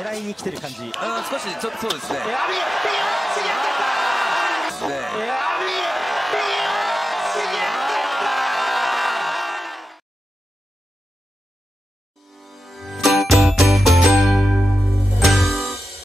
狙いに来てる感じ。少しちょっとそうですね。